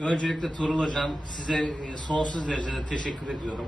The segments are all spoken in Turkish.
Öncelikle Tuğrul Hocam size e, sonsuz derecede teşekkür ediyorum.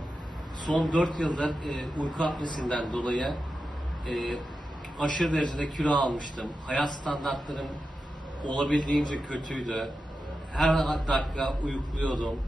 Son 4 yıldır e, uyku apnesinden dolayı e, aşırı derecede kilo almıştım. Hayat standartlarım olabildiğince kötüydü. Her dakika uyukluyordum.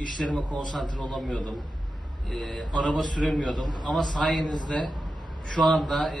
İşlerime konsantre olamıyordum. Araba süremiyordum. Ama sayenizde şu anda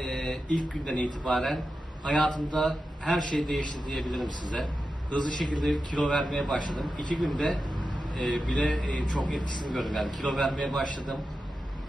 ilk günden itibaren hayatımda her şey değişti diyebilirim size. Hızlı şekilde kilo vermeye başladım. İki günde e, bile e, çok etkisini gördüm. Yani kilo vermeye başladım.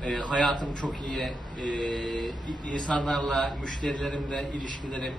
E, hayatım çok iyi. E, insanlarla, müşterilerimle ilişkilerim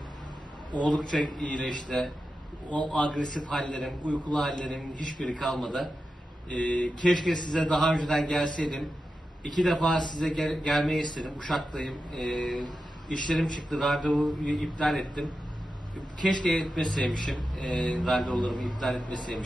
oldukça iyileşti. O agresif hallerim, uykulu hallerim hiçbiri kalmadı. E, keşke size daha önceden gelseydim. İki defa size gel- gelmeyi istedim. Uşak'tayım. E, işlerim çıktı. Randevuyu iptal ettim. Keşke etmeseymişim. E, randevularımı iptal etmeseymişim.